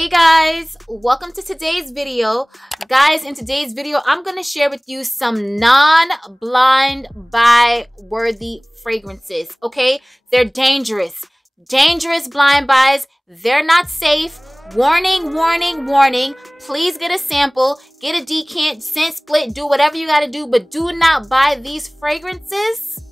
Hey guys, welcome to today's video. Guys, in today's video, I'm to share with you some non-blind buy worthy fragrances, okay? They're dangerous. Dangerous blind buys. They're not safe. Warning, warning, warning. Please get a sample, get a decant, scent split, do whatever you got to do, but do not buy these fragrances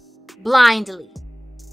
blindly.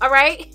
All right?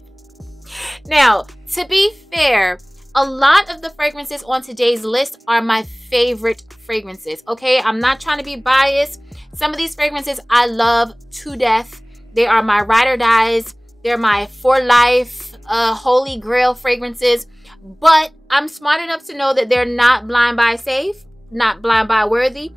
Now, to be fair, a lot of the fragrances on today's list are my favorite fragrances, okay? I'm not trying to be biased. Some of these fragrances I love to death. They are my ride or dies. They're my for life, uh, holy grail fragrances. But I'm smart enough to know that they're not blind buy safe, not blind buy worthy.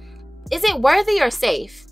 Is it worthy or safe?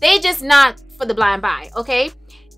They just not for the blind buy, okay?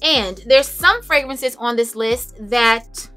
And there's some fragrances on this list that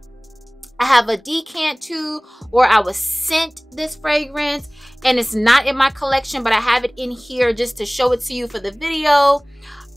I have a decant to or I was sent this fragrance and it's not in my collection but I have it in here just to show it to you for the video.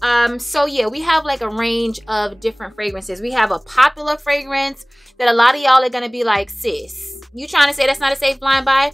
Um, so yeah, we have like a range of different fragrances. We have a popular fragrance that a lot of y'all are gonna be like, sis, you trying to say that's not a safe blind buy?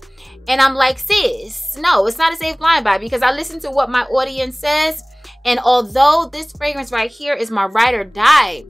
And I'm like, sis, no, it's not a safe blind buy because I listen to what my audience says. And although this fragrance right here is my ride or die,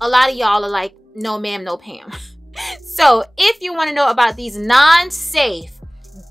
a lot of y'all are like, no ma'am, no Pam. so if you want to know about these non-safe,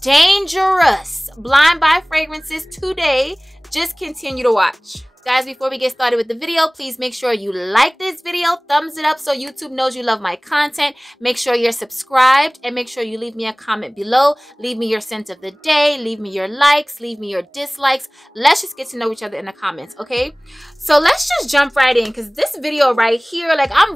dangerous blind buy fragrances today, just continue to watch. Guys, before we get started with the video, please make sure you like this video, thumbs it up so YouTube knows you love my content. Make sure you're subscribed and make sure you leave me a comment below. Leave me your scent of the day, leave me your likes, leave me your dislikes. Let's just get to know each other in the comments, okay? So let's just jump right in because this video right here, like I'm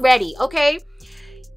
ready, okay?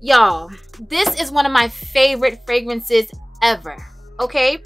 Y'all, this is one of my favorite fragrances ever, okay?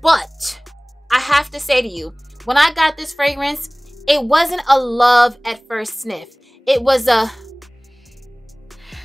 But I have to say to you, when I got this fragrance, it wasn't a love at first sniff. It was a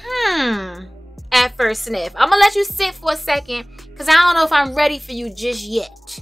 hmm at first sniff. I'm gonna let you sit for a second because I don't know if I'm ready for you just yet.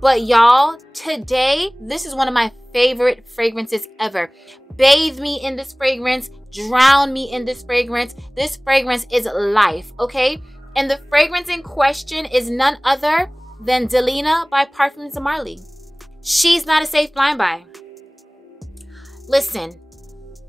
But y'all, today, this is one of my favorite fragrances ever. Bathe me in this fragrance, drown me in this fragrance. This fragrance is life, okay? And the fragrance in question is none other than Delina by Parfums de Marly. She's not a safe blind buy. Listen,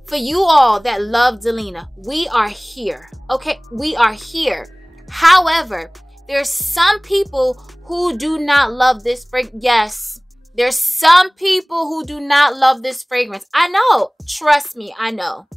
for you all that love Delina, we are here, okay? We are here. However, there's some people who do not love this fragrance. Yes, there's some people who do not love this fragrance. I know. Trust me, I know.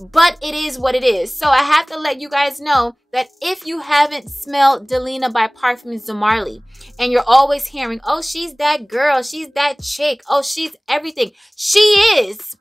But it is what it is. So I have to let you guys know that if you haven't smelled Delina by Parfums de Marly and you're always hearing, oh, she's that girl, she's that chick, oh, she's everything. She is.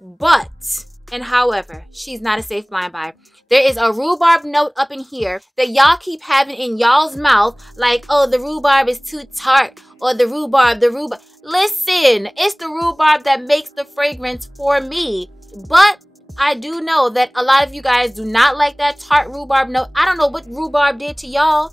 But, and however, she's not a safe blind buy. There is a rhubarb note up in here that y'all keep having in y'all's mouth like, oh, the rhubarb is too tart or the rhubarb, the rhubarb. Listen, it's the rhubarb that makes the fragrance for me. But I do know that a lot of you guys do not like that tart rhubarb note. I don't know what rhubarb did to y'all.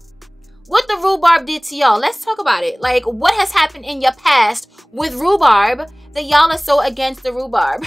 What the rhubarb did to y'all. Let's talk about it. Like, what has happened in your past with rhubarb that y'all are so against the rhubarb?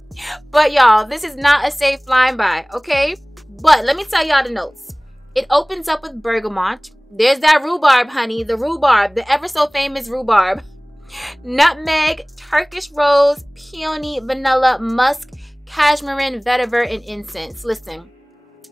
but y'all, this is not a safe blind by, okay? But let me tell y'all the notes. It opens up with bergamot. There's that rhubarb, honey. The rhubarb, the ever so famous rhubarb. Nutmeg, Turkish rose, peony, vanilla, musk, cashmere, vetiver, and incense. Listen,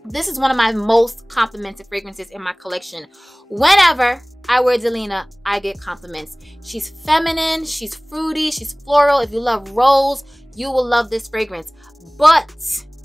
this is one of my most complimented fragrances in my collection. Whenever I wear Delina, I get compliments. She's feminine, she's fruity, she's floral. If you love rose, you will love this fragrance. But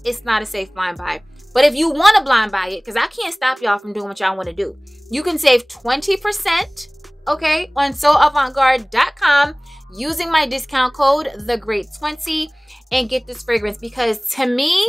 it's not a safe blind buy. But if you want to blind buy it, because I can't stop y'all from doing what y'all want to do, you can save 20%, okay, on soavantgarde.com using my discount code, the great 20 and get this fragrance because to me,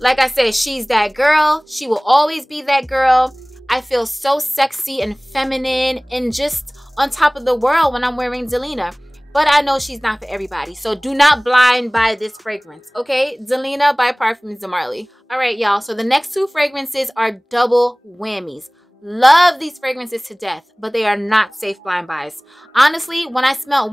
like I said, she's that girl. She will always be that girl. I feel so sexy and feminine and just on top of the world when I'm wearing Delina. But I know she's not for everybody. So do not blind buy this fragrance, okay? Delina by Parfums de Marly. All right, y'all. So the next two fragrances are double whammies. Love these fragrances to death, but they are not safe blind buys. Honestly, when I smelled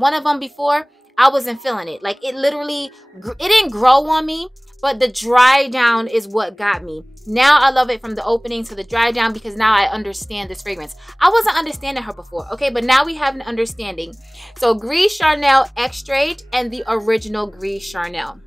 one of them before, I wasn't feeling it. Like it literally, it didn't grow on me, but the dry down is what got me. Now I love it from the opening to the dry down because now I understand this fragrance. I wasn't understanding her before, okay? But now we have an understanding. So Gris Charnel Extrait and the original Gris Charnel.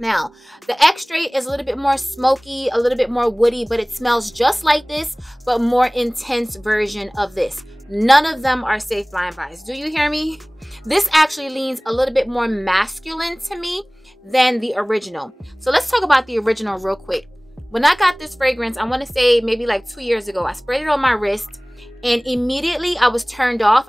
Now, the extrait is a little bit more smoky, a little bit more woody, but it smells just like this, but more intense version of this. None of them are safe blind buys. Do you hear me? This actually leans a little bit more masculine to me than the original. So let's talk about the original real quick. When I got this fragrance, I want to say maybe like two years ago, I sprayed it on my wrist and immediately I was turned off.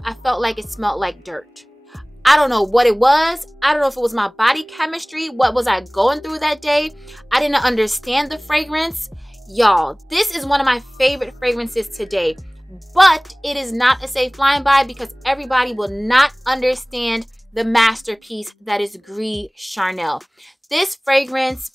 I felt like it smelled like dirt. I don't know what it was. I don't know if it was my body chemistry. What was I going through that day? I didn't understand the fragrance. Y'all, this is one of my favorite fragrances today. But it is not a safe flying by because everybody will not understand the masterpiece that is Gris Charnel. This fragrance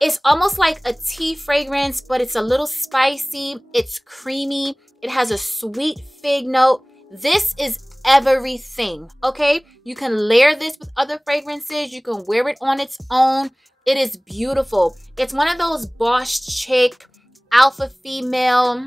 is almost like a tea fragrance, but it's a little spicy. It's creamy. It has a sweet fig note. This is everything, okay? You can layer this with other fragrances. You can wear it on its own. It is beautiful. It's one of those boss chick, alpha female,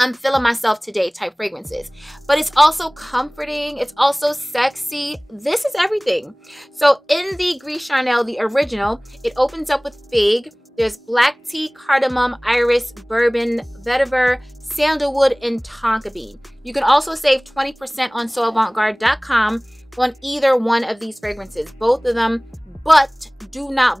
I'm feeling myself today type fragrances. But it's also comforting. It's also sexy. This is everything. So in the Gris Charnel, the original, it opens up with fig. There's black tea, cardamom, iris, bourbon, vetiver, sandalwood, and tonka bean. You can also save 20% on soavantgarde.com on either one of these fragrances. Both of them but do not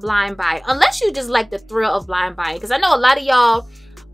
blind buy unless you just like the thrill of blind buying because i know a lot of y'all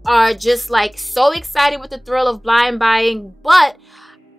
are just like so excited with the thrill of blind buying but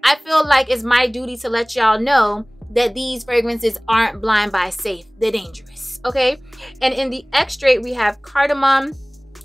i feel like it's my duty to let y'all know that these fragrances aren't blind buy safe they're dangerous okay and in the extrait we have cardamom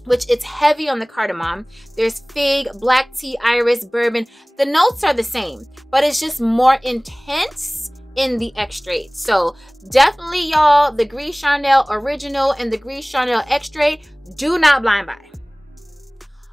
which it's heavy on the cardamom. There's fig, black tea, iris, bourbon. The notes are the same, but it's just more intense in the extrait. So definitely y'all, the Gris Charnel original and the Gris Charnel extrait, do not blind buy.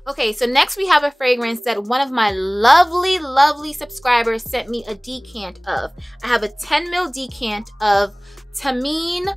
Okay, so next we have a fragrance that one of my lovely, lovely subscribers sent me a decant of. I have a 10 mil decant of Thameen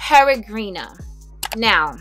Peregrina. Now,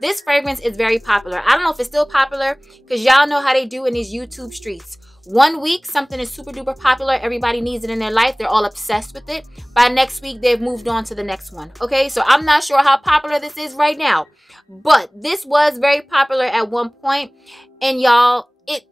this fragrance is very popular. I don't know if it's still popular because y'all know how they do in these YouTube streets. One week, something is super duper popular. Everybody needs it in their life. They're all obsessed with it. By next week, they've moved on to the next one. Okay, so I'm not sure how popular this is right now. But this was very popular at one point. And y'all, it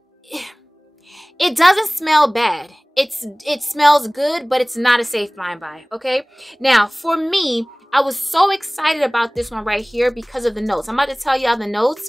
it doesn't smell bad. It's it smells good, but it's not a safe blind buy. Okay. Now, for me, I was so excited about this one right here because of the notes. I'm about to tell y'all the notes.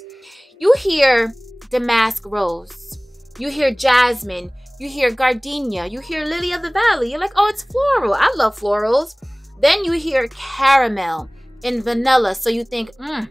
You hear damask rose. You hear jasmine. You hear gardenia. You hear lily of the valley. You're like, oh, it's floral. I love florals. Then you hear caramel and vanilla. So you think, hmm,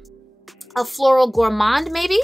a floral gourmand maybe?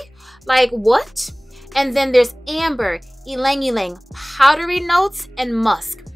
Like what? And then there's amber, ylang ylang, powdery notes, and musk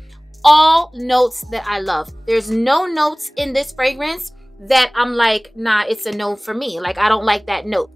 all notes that I love. There's no notes in this fragrance that I'm like, nah, it's a no for me. Like, I don't like that note.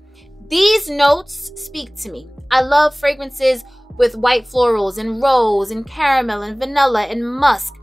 These notes speak to me. I love fragrances with white florals and rose and caramel and vanilla and musk.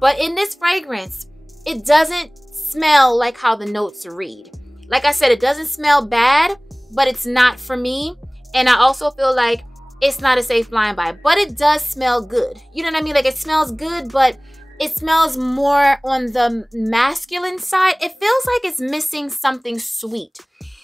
But in this fragrance, it doesn't smell like how the notes read. Like I said, it doesn't smell bad, but it's not for me. And I also feel like it's not a safe blind buy, but it does smell good. You know what I mean? Like it smells good, but it smells more on the masculine side. It feels like it's missing something sweet.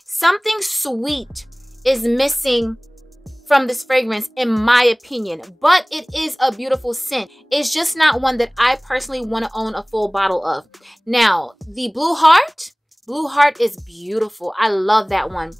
Something sweet is missing from this fragrance, in my opinion. But it is a beautiful scent. It's just not one that I personally want to own a full bottle of. Now, the Blue Heart, Blue Heart is beautiful. I love that one.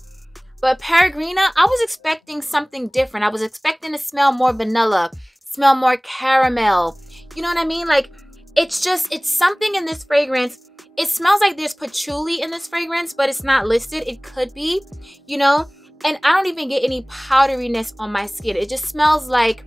But Peregrina, I was expecting something different. I was expecting to smell more vanilla, smell more caramel. You know what I mean? Like, it's just, it's something in this fragrance. It smells like there's patchouli in this fragrance, but it's not listed. It could be, you know? And I don't even get any powderiness on my skin. It just smells like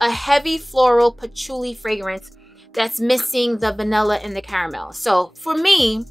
a heavy floral patchouli fragrance that's missing the vanilla and the caramel. So for me,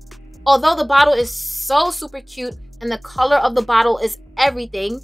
although the bottle is so super cute, and the color of the bottle is everything.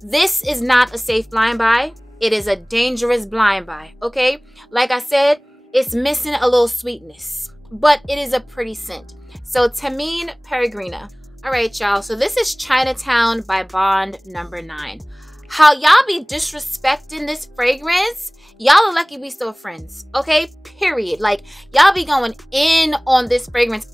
This is not a safe blind buy. It is a dangerous blind buy, okay? Like I said, it's missing a little sweetness. but it is a pretty scent. So Thameen Peregrina. All right, y'all. So this is Chinatown by Bond number nine. How y'all be disrespecting this fragrance? Y'all are lucky we still friends, okay? Period. Like, y'all be going in on this fragrance.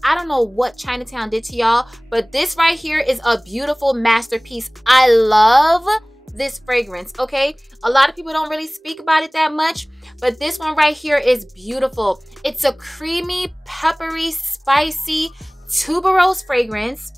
I don't know what Chinatown did to y'all, but this right here is a beautiful masterpiece. I love this fragrance, okay? A lot of people don't really speak about it that much, but this one right here is beautiful. It's a creamy, peppery, spicy tuberose fragrance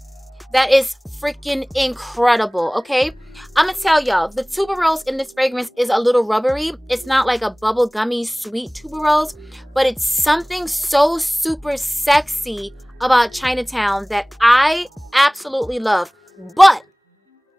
that is freaking incredible, okay? I'm gonna tell y'all, the tuberose in this fragrance is a little rubbery. It's not like a bubble gummy sweet tuberose, but it's something so super sexy about Chinatown that I absolutely love. But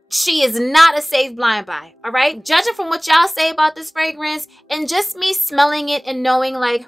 she is not a safe blind buy, all right? Judging from what y'all say about this fragrance and just me smelling it and knowing like,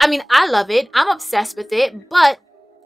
I mean, I love it. I'm obsessed with it, but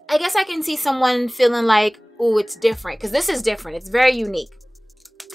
I guess I can see someone feeling like, oh, it's different because this is different. It's very unique.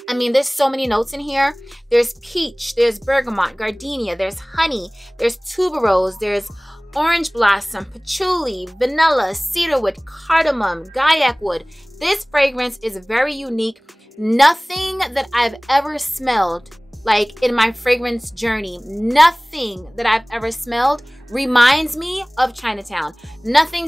I mean, there's so many notes in here. There's peach, there's bergamot, gardenia, there's honey, there's tuberose, there's orange blossom, patchouli, vanilla, cedarwood, cardamom, guaiac wood. This fragrance is very unique. Nothing that I've ever smelled like in my fragrance journey, nothing that I've ever smelled reminds me of Chinatown. Nothing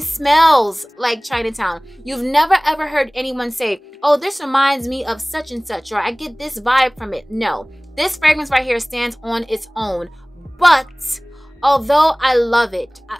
smells like Chinatown. You've never ever heard anyone say, oh, this reminds me of such and such, or I get this vibe from it. No, this fragrance right here stands on its own. But although I love it, I,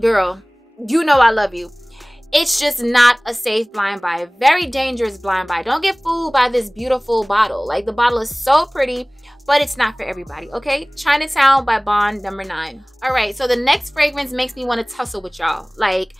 girl, you know I love you it's just not a safe blind buy. Very dangerous blind buy. Don't get fooled by this beautiful bottle. Like the bottle is so pretty, but it's not for everybody, okay? Chinatown by Bond number nine. All right, so the next fragrance makes me want to tussle with y'all. Like,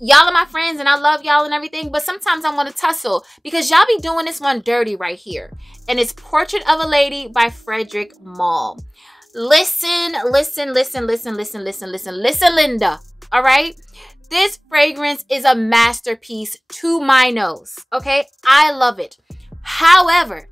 y'all are my friends and I love y'all and everything, but sometimes I want to tussle because y'all be doing this one dirty right here. And it's Portrait of a Lady by Frederic Malle. Listen, listen, listen, listen, listen, listen, listen, listen, Linda. All right? This fragrance is a masterpiece to my nose, okay? I love it. However,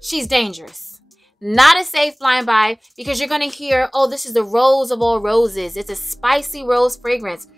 she's dangerous. Not a safe blind buy because you're gonna hear, oh, this is the rose of all roses. It's a spicy rose fragrance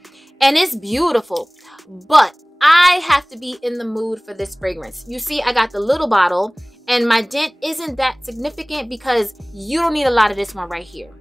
and it's beautiful. But I have to be in the mood for this fragrance. You see, I got the little bottle and my dent isn't that significant because you don't need a lot of this one right here.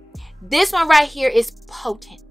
This one right here is potent.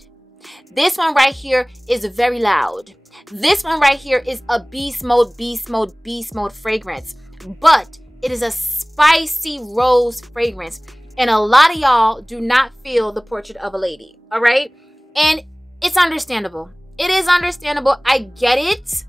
This one right here is very loud. This one right here is a beast mode, beast mode, beast mode fragrance. But it is a spicy rose fragrance. And a lot of y'all do not feel the portrait of a lady. All right. And it's understandable. It is understandable. I get it.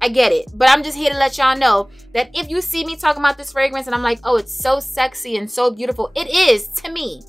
I get it. But I'm just here to let y'all know that if you see me talking about this fragrance and I'm like, oh, it's so sexy and so beautiful, it is to me.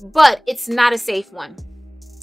But it's not a safe one.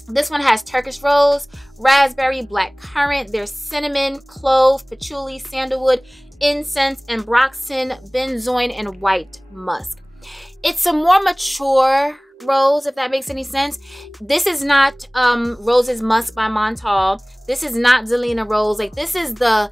This one has Turkish rose, raspberry, black currant. There's cinnamon, clove, patchouli, sandalwood, incense, ambroxan, benzoin, and white musk. It's a more mature rose, if that makes any sense. This is not um, Roses Musk by Montale. This is not Zelena Rose. Like, this is the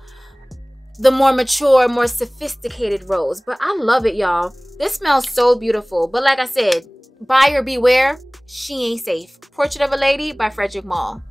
the more mature, more sophisticated rose. But I love it, y'all. This smells so beautiful. But like I said, buyer beware she Ain't Safe. Portrait of a Lady by Frederic Malle.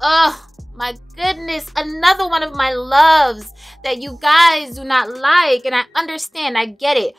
Oh, my goodness. Another one of my loves that you guys do not like. And I understand. I get it.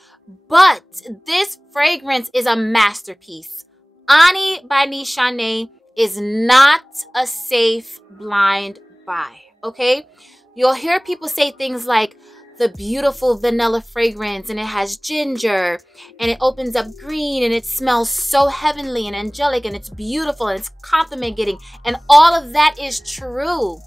But this fragrance is a masterpiece. Ani by Nishane is not a safe blind buy. Okay? You'll hear people say things like, the beautiful vanilla fragrance and it has ginger and it opens up green and it smells so heavenly and angelic and it's beautiful and it's compliment getting and all of that is true.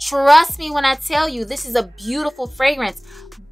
Trust me when I tell you this is a beautiful fragrance,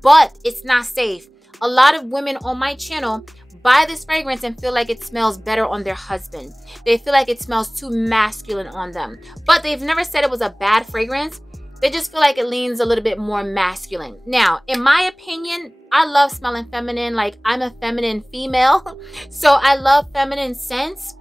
but it's not safe. A lot of women on my channel buy this fragrance and feel like it smells better on their husband. They feel like it smells too masculine on them. But they've never said it was a bad fragrance. They just feel like it leans a little bit more masculine. Now, in my opinion, I love smelling feminine. Like I'm a feminine female. So I love feminine scents.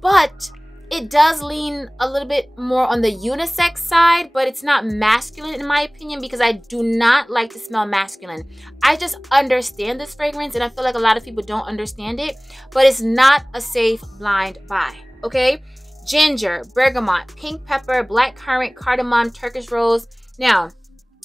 But it does lean a little bit more on the unisex side, but it's not masculine in my opinion because I do not like to smell masculine. I just understand this fragrance and I feel like a lot of people don't understand it, but it's not a safe blind buy, okay? Ginger, bergamot, pink pepper, black currant, cardamom, Turkish rose. Now,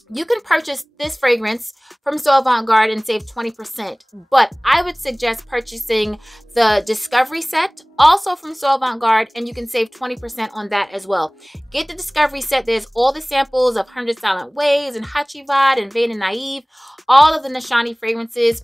you can purchase this fragrance from So Avant Garde and save 20%, but I would suggest purchasing the Discovery set also from So Avant Garde and you can save 20% on that as well. Get the Discovery set. There's all the samples of 100 Silent Ways and Hacivat and Vain and Naive, all of the Nishane fragrances.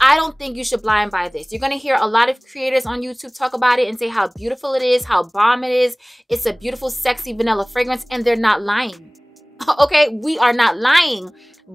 I don't think you should blind buy this. You're going to hear a lot of creators on YouTube talk about it and say how beautiful it is, how bomb it is. It's a beautiful, sexy vanilla fragrance, and they're not lying. okay, we are not lying,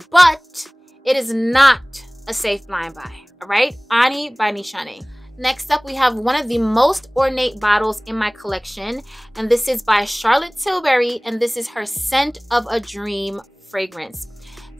but it is not a safe blind buy. All right, Ani by Nishane. Next up, we have one of the most ornate bottles in my collection, and this is by Charlotte Tilbury, and this is her Scent of a Dream fragrance.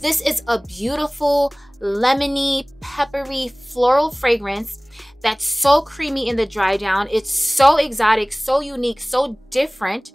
This is a beautiful, lemony, peppery, floral fragrance that's so creamy in the dry down. It's so exotic, so unique, so different.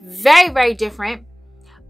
Very, very different,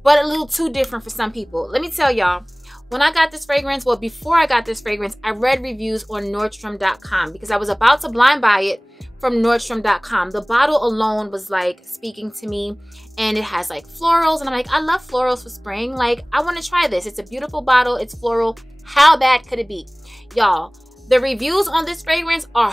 but a little too different for some people. Let me tell y'all, when I got this fragrance, well, before I got this fragrance, I read reviews on Nordstrom.com because I was about to blind buy it from Nordstrom.com. The bottle alone was like speaking to me and it has like florals and I'm like, I love florals for spring. Like, I want to try this. It's a beautiful bottle. It's floral. How bad could it be? Y'all, the reviews on this fragrance are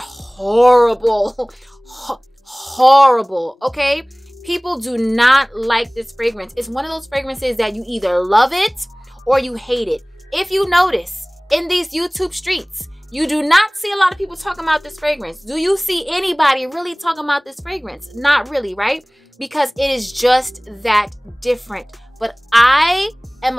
horrible. horrible, okay? People do not like this fragrance. It's one of those fragrances that you either love it or you hate it. If you notice in these YouTube streets, you do not see a lot of people talking about this fragrance. Do you see anybody really talking about this fragrance? Not really, right? Because it is just that different. But I am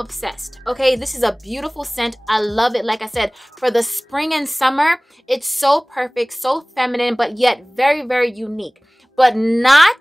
obsessed. Okay, this is a beautiful scent. I love it. Like I said, for the spring and summer, it's so perfect, so feminine, but yet very, very unique. But not,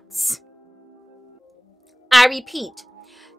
I repeat,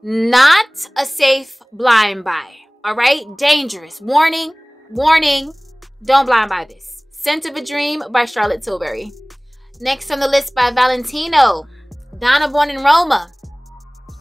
not a safe blind buy. All right, dangerous. Warning, warning. Don't blind buy this. Scent of a Dream by Charlotte Tilbury. Next on the list by Valentino. Donna born in Roma.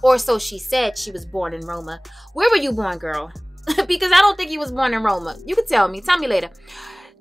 Or so she said she was born in Roma. Where were you born, girl? because I don't think he was born in Roma. You can tell me. Tell me later.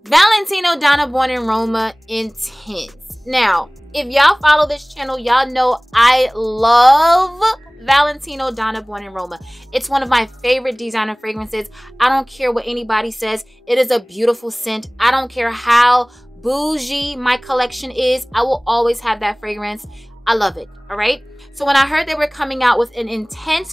Valentino Donna born in Roma intense. Now, if y'all follow this channel, y'all know I love Valentino Donna Born in Roma. It's one of my favorite designer fragrances. I don't care what anybody says. It is a beautiful scent. I don't care how bougie my collection is. I will always have that fragrance. I love it. All right. So when I heard they were coming out with an intense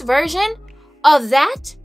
version of that,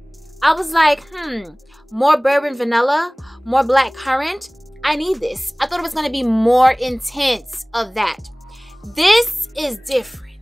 I was like, hmm, more bourbon vanilla, more black currant. I need this. I thought it was going to be more intense of that. This is different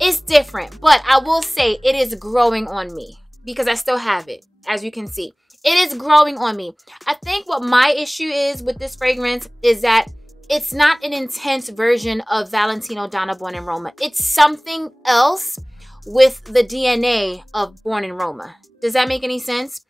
it's different, but I will say it is growing on me because I still have it, as you can see. It is growing on me. I think what my issue is with this fragrance is that it's not an intense version of Valentino Donna Born in Roma. It's something else with the DNA of Born in Roma. Does that make any sense?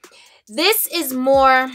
This is more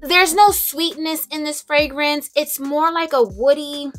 there's no sweetness in this fragrance. It's more like a woody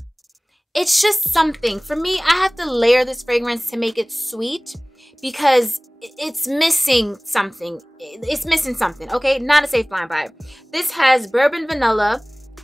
it's just something. For me, I have to layer this fragrance to make it sweet because it's missing something. It's missing something, okay? Not a safe blind buy. This has bourbon vanilla,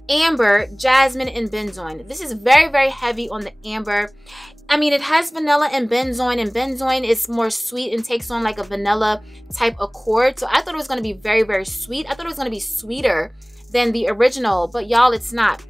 amber, jasmine, and benzoin. This is very, very heavy on the amber. I mean, it has vanilla and benzoin, and benzoin is more sweet and takes on like a vanilla type accord. So I thought it was going to be very, very sweet. I thought it was going to be sweeter than the original, but y'all, it's not.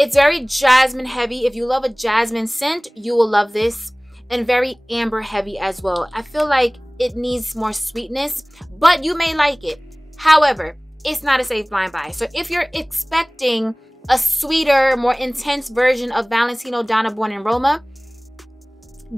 It's very jasmine heavy. If you love a jasmine scent, you will love this. And very amber heavy as well. I feel like it needs more sweetness, but you may like it. However, it's not a safe blind buy. So if you're expecting a sweeter, more intense version of Valentino Donna Born in Roma,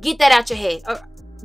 get that out your head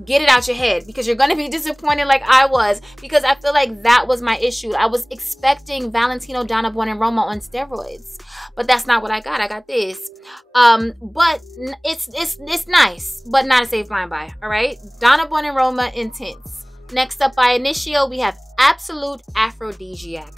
get it out your head because you're going to be disappointed like I was because I feel like that was my issue. I was expecting Valentino Donna Born and Roma on steroids, but that's not what I got. I got this. Um, but it's it's it's nice, but not a safe blind buy. All right, Donna Born and Roma intense. Next up by Initio, we have Absolute Aphrodisiac.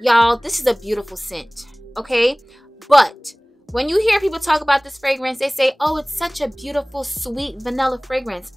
Y'all, this is a beautiful scent. Okay, but when you hear people talk about this fragrance, they say, oh, it's such a beautiful, sweet vanilla fragrance.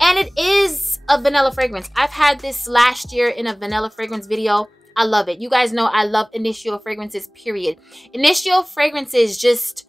And it is a vanilla fragrance. I've had this last year in a vanilla fragrance video. I love it. You guys know I love Initio fragrances, period. Initio fragrances just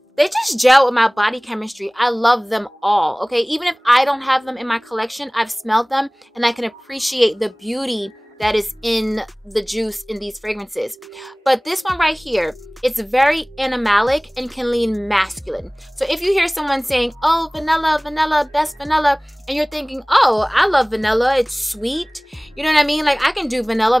they just gel with my body chemistry. I love them all. Okay. Even if I don't have them in my collection, I've smelled them and I can appreciate the beauty that is in the juice in these fragrances. But this one right here, it's very animalic and can lean masculine. So if you hear someone saying, oh, vanilla, vanilla, best vanilla, and you're thinking, oh, I love vanilla, it's sweet. You know what I mean? Like I can do vanilla.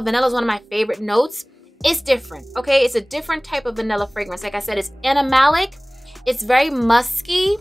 Vanilla is one of my favorite notes. It's different, okay? It's a different type of vanilla fragrance. Like I said, it's animalic, it's very musky,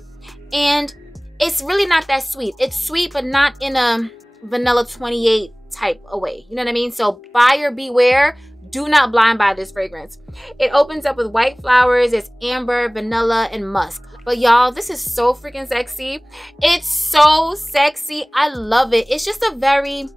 and it's really not that sweet. It's sweet, but not in a vanilla 28 type away. You know what I mean? So buyer beware. Do not blind buy this fragrance. It opens up with white flowers. It's amber, vanilla, and musk. But y'all, this is so freaking sexy. It's so sexy. I love it. It's just a very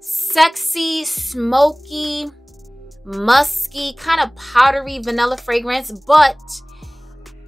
sexy, smoky, musky, kind of powdery vanilla fragrance. But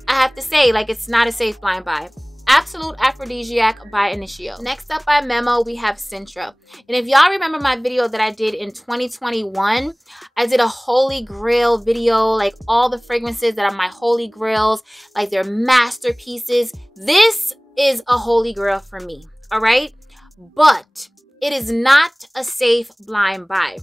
I have to say, like, it's not a safe blind buy. Absolute Aphrodisiac by Initio. Next up by Memo, we have Sintra. And if y'all remember my video that I did in 2021, I did a holy grail video, like all the fragrances that are my holy grails, like they're masterpieces. This is a holy grail for me, all right? But it is not a safe blind buy.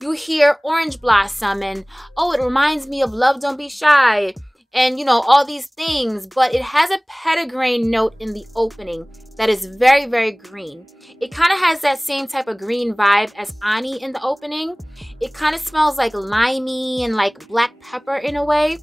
You hear Orange Blossom and, oh, it reminds me of Love Don't Be Shy and you know all these things but it has a petitgrain note in the opening that is very very green. It kind of has that same type of green vibe as ani in the opening. It kind of smells like limey and like black pepper in a way.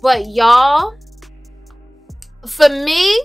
But y'all for me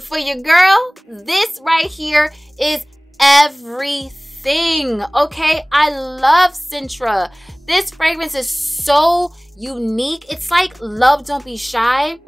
for your girl this right here is everything okay? I love Sintra this fragrance is so unique. It's like Love Don't Be Shy,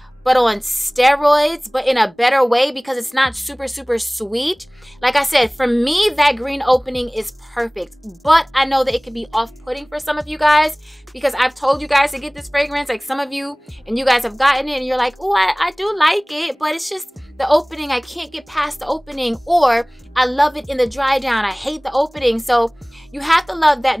but on steroids, but in a better way because it's not super, super sweet. Like I said, for me, that green opening is perfect. But I know that it can be off-putting for some of you guys because I've told you guys to get this fragrance. Like some of you, and you guys have gotten it and you're like, oh, I, I do like it, but it's just the opening. I can't get past the opening. Or I love it in the dry down. I hate the opening. So you have to love that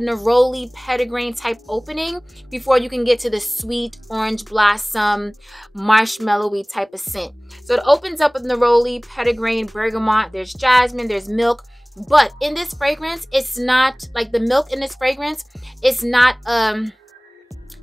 neroli petitgrain type opening before you can get to the sweet orange blossom marshmallowy type of scent. So it opens up with neroli, petitgrain, bergamot. There's jasmine, there's milk. But in this fragrance, it's not like the milk in this fragrance, it's not um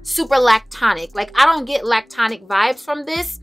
super lactonic. Like I don't get lactonic vibes from this.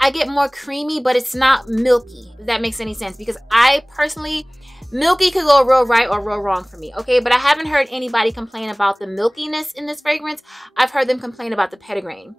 I get more creamy, but it's not milky, if that makes any sense. Because I personally, milky could go real right or real wrong for me, okay? But I haven't heard anybody complain about the milkiness in this fragrance. I've heard them complain about the petitgrain.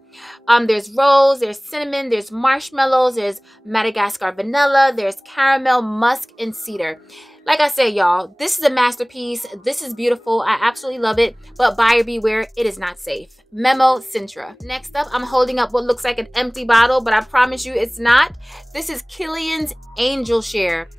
Um, there's rose, there's cinnamon, there's marshmallows, there's Madagascar vanilla, there's caramel, musk, and cedar. Like I said, y'all, this is a masterpiece. This is beautiful. I absolutely love it. But buyer beware, it is not safe. Memo Sintra. Next up, I'm holding up what looks like an empty bottle, but I promise you it's not. This is Kilian's Angel Share.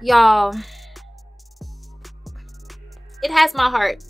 Y'all, it has my heart.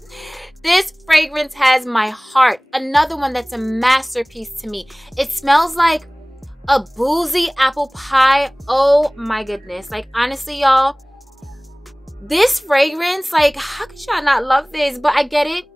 This fragrance has my heart. Another one that's a masterpiece to me. It smells like a boozy apple pie. Oh my goodness. Like honestly, y'all, this fragrance, like, how could y'all not love this? But I get it.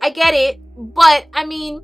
I get it. But I mean,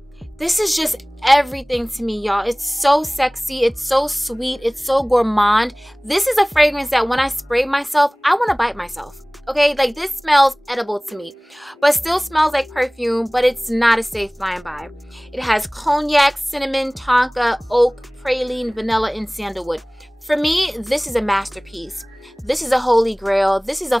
this is just everything to me, y'all. It's so sexy. It's so sweet. It's so gourmand. This is a fragrance that when I spray myself, I want to bite myself. Okay, like this smells edible to me, but still smells like perfume, but it's not a safe blind by. It has cognac, cinnamon, tonka, oak, praline, vanilla, and sandalwood. For me, this is a masterpiece. This is a holy grail. This is a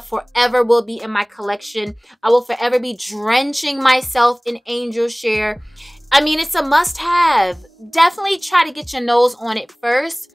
forever will be in my collection. I will forever be drenching myself in angel share. I mean, it's a must have. Definitely try to get your nose on it first,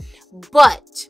but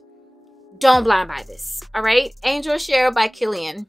don't blind buy this. All right. Angel share by Kilian.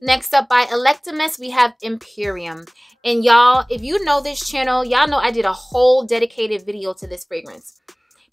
Next up by Electimuss, we have Imperium. And y'all, if you know this channel, y'all know I did a whole dedicated video to this fragrance.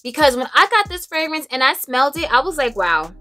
Because when I got this fragrance and I smelled it, I was like, wow,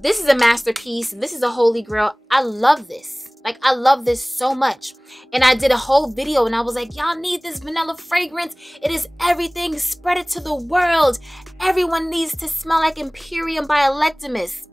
this is a masterpiece. This is a holy grail. I love this. Like, I love this so much. And I did a whole video and I was like, y'all need this vanilla fragrance. It is everything. Spread it to the world. Everyone needs to smell like Imperium by Electimuss.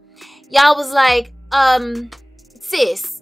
Y'all was like, um, sis,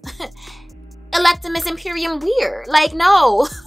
Electimuss Imperium weird. Like, no.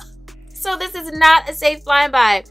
so this is not a safe blind buy.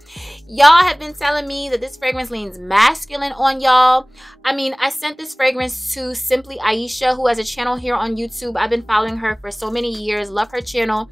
Y'all have been telling me that this fragrance leans masculine on y'all. I mean, I sent this fragrance to Simply Aisha, who has a channel here on YouTube. I've been following her for so many years. Love her channel.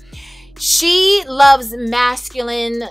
She loves masculine,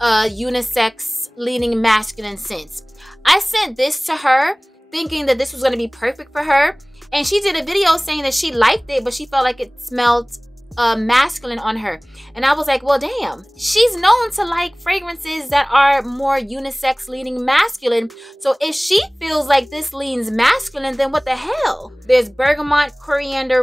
uh, unisex, leaning masculine scents. I sent this to her thinking that this was going to be perfect for her. And she did a video saying that she liked it, but she felt like it smelled uh, masculine on her. And I was like, well, damn. She's known to like fragrances that are more unisex leaning masculine. So if she feels like this leans masculine, then what the hell? There's bergamot, coriander,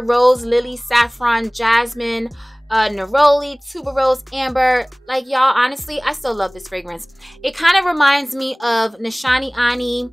rose, lily, saffron, jasmine, uh, neroli, tuberose, amber. Like y'all, honestly, I still love this fragrance. It kind of reminds me of Nishane Ani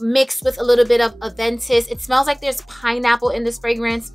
mixed with a little bit of Aventus. It smells like there's pineapple in this fragrance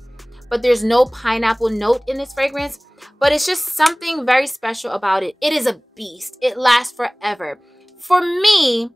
but there's no pineapple note in this fragrance. But it's just something very special about it. It is a beast. It lasts forever. For me,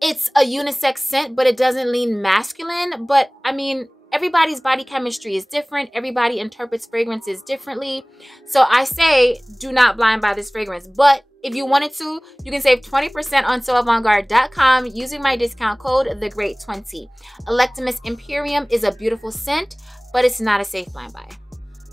it's a unisex scent, but it doesn't lean masculine. But I mean, everybody's body chemistry is different. Everybody interprets fragrances differently. So I say do not blind buy this fragrance. But if you wanted to, you can save 20% on soavantgarde.com using my discount code, THEGREAT20. Electimuss Imperium is a beautiful scent, but it's not a safe blind buy.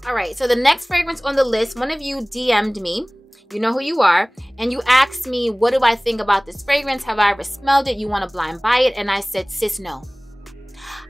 All right, so the next fragrance on the list, one of you DM'd me. You know who you are. And you asked me, what do I think about this fragrance? Have I ever smelled it? You want to blind buy it? And I said, sis, no.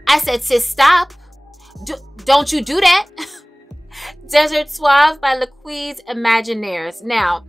I said, sis, stop. Do, don't you do that. Desert Suave by Liquides Imaginaires. Now,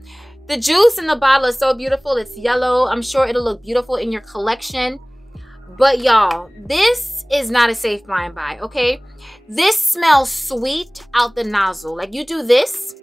the juice in the bottle is so beautiful. It's yellow. I'm sure it'll look beautiful in your collection. But y'all, this is not a safe blind buy, okay? This smells sweet out the nozzle. Like you do this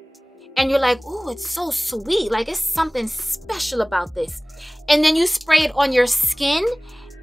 and you're like, oh, it's so sweet. Like it's something special about this. And then you spray it on your skin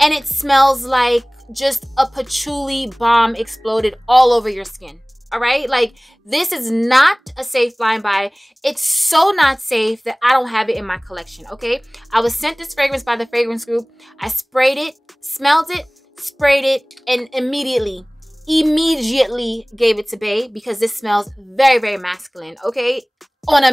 and it smells like just a patchouli bomb exploded all over your skin. All right. Like this is not a safe blind buy. It's so not safe that I don't have it in my collection. Okay. I was sent this fragrance by the fragrance group. I sprayed it, smelled it, sprayed it, and immediately, immediately gave it to Bay because this smells very, very masculine. Okay. On a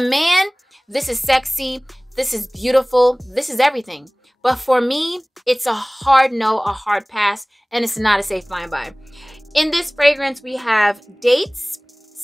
man, this is sexy. This is beautiful. This is everything. But for me, it's a hard no, a hard pass, and it's not a safe blind buy. In this fragrance, we have dates,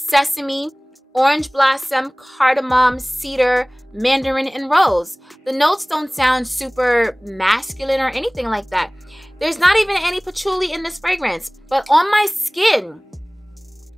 sesame, orange blossom, cardamom, cedar, mandarin, and rose. The notes don't sound super masculine or anything like that. There's not even any patchouli in this fragrance, but on my skin,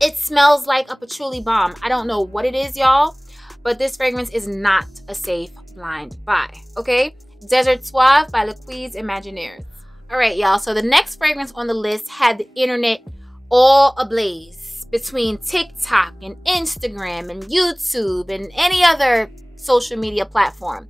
it smells like a patchouli bomb. I don't know what it is, y'all, but this fragrance is not a safe blind buy, okay? Desert Suave by Liquides Imaginaires. All right, y'all, so the next fragrance on the list had the internet all ablaze between TikTok and Instagram and YouTube and any other social media platform.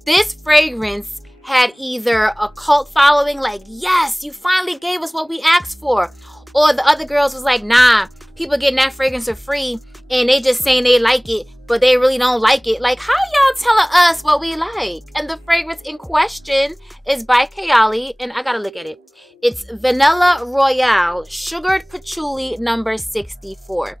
This fragrance had either a cult following, like, yes, you finally gave us what we asked for, or the other girls was like, nah, people getting that fragrance for free and they just saying they like it, but they really don't like it. Like, how y'all telling us what we like? And the fragrance in question is by Kayali, and I gotta look at it. It's Vanilla Royale Sugared Patchouli number 64.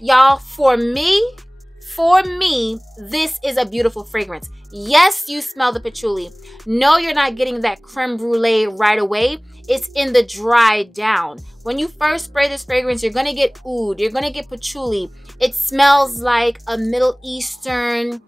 Y'all, for me, for me, this is a beautiful fragrance. Yes, you smell the patchouli. No, you're not getting that creme brulee right away. It's in the dry down. When you first spray this fragrance, you're gonna get oud, you're gonna get patchouli. It smells like a Middle Eastern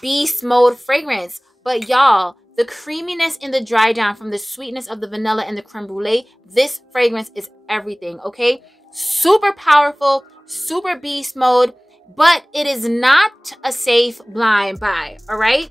beast mode fragrance. But y'all, the creaminess in the dry down from the sweetness of the vanilla and the creme brulee, this fragrance is everything, okay? Super powerful, super beast mode, but it is not a safe blind buy, all right?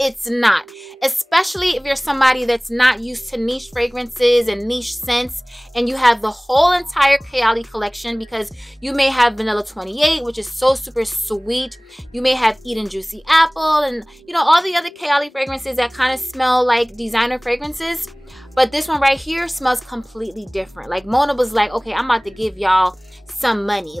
it's not. Especially if you're somebody that's not used to niche fragrances and niche scents and you have the whole entire Kayali collection because you may have Vanilla 28, which is so super sweet. You may have Eden Juicy Apple and, you know, all the other Kayali fragrances that kind of smell like designer fragrances. But this one right here smells completely different. Like Mona was like, okay, I'm about to give y'all some money.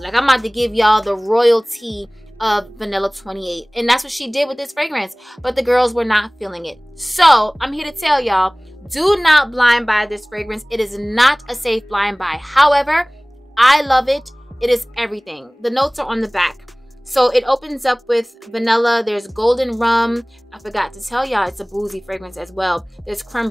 Like I'm about to give y'all the royalty of Vanilla 28. And that's what she did with this fragrance. But the girls were not feeling it. So I'm here to tell y'all, do not blind buy this fragrance. It is not a safe blind buy. However, I love it. It is everything. The notes are on the back. So it opens up with vanilla. There's golden rum. I forgot to tell y'all it's a boozy fragrance as well. There's creme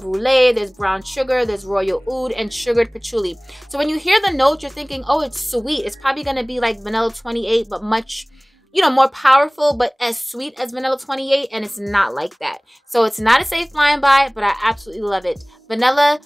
brulee, there's brown sugar, there's royal oud, and sugared patchouli. So when you hear the note, you're thinking, oh, it's sweet. It's probably going to be like vanilla 28, but much you know, more powerful, but as sweet as Vanilla 28, and it's not like that. So it's not a safe flying by, but I absolutely love it. Vanilla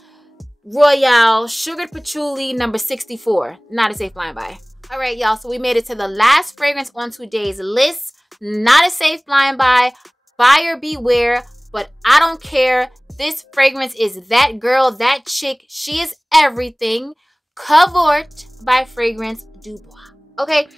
Royale Sugared Patchouli number 64. Not a safe flying by. All right, y'all. So we made it to the last fragrance on today's list. Not a safe blind buy. Buyer beware. But I don't care. This fragrance is that girl, that chick. She is everything. Cavort by Fragrance Du Bois. Okay.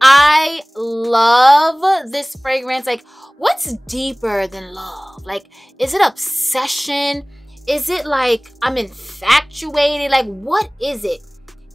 I love this fragrance. Like, what's deeper than love? Like, is it obsession? Is it like I'm infatuated? Like, what is it?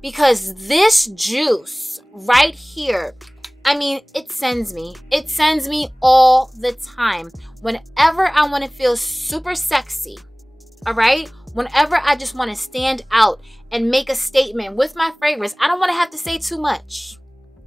Because this juice right here, I mean, it sends me. It sends me all the time. Whenever I want to feel super sexy, all right? Whenever I just want to stand out and make a statement with my fragrance, I don't want to have to say too much.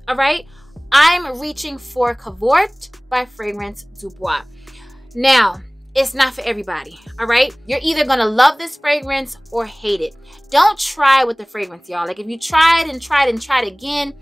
All right. I'm reaching for Cavort by Fragrance Du Bois. Now, it's not for everybody, all right? You're either gonna love this fragrance or hate it. Don't try with the fragrance, y'all. Like if you tried and tried and tried again,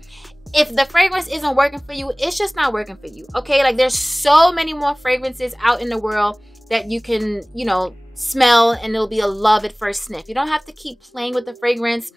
if the fragrance isn't working for you, it's just not working for you, okay? Like there's so many more fragrances out in the world that you can, you know, smell and it'll be a love at first sniff. You don't have to keep playing with the fragrance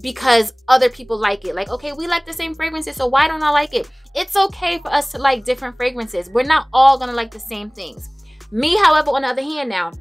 because other people like it. Like, okay, we like the same fragrances, so why don't I like it? It's okay for us to like different fragrances. We're not all gonna like the same things. Me, however, on the other hand now,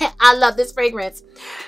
I love this fragrance.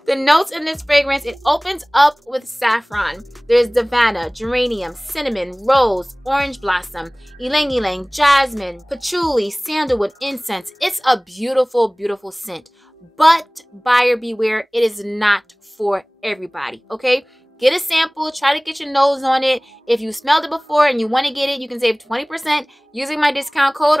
The notes in this fragrance, it opens up with saffron. There's Davana, geranium, cinnamon, rose, orange blossom, ylang ylang, jasmine, patchouli, sandalwood, incense. It's a beautiful, beautiful scent. But buyer beware, it is not for everybody, okay? Get a sample, try to get your nose on it. If you smelled it before and you want to get it, you can save 20% using my discount code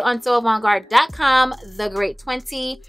on soavantgarde.com, the great 20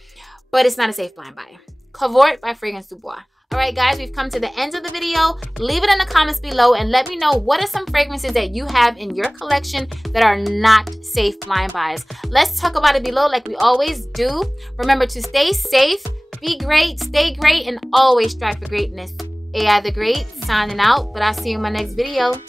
but it's not a safe blind buy. Cavort by Fragrance Du Bois. All right, guys, we've come to the end of the video. Leave it in the comments below and let me know what are some fragrances that you have in your collection that are not safe blind buys. Let's talk about it below like we always do. Remember to stay safe, be great, stay great, and always strive for greatness. AI the Great signing out, but I'll see you in my next video.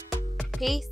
Peace.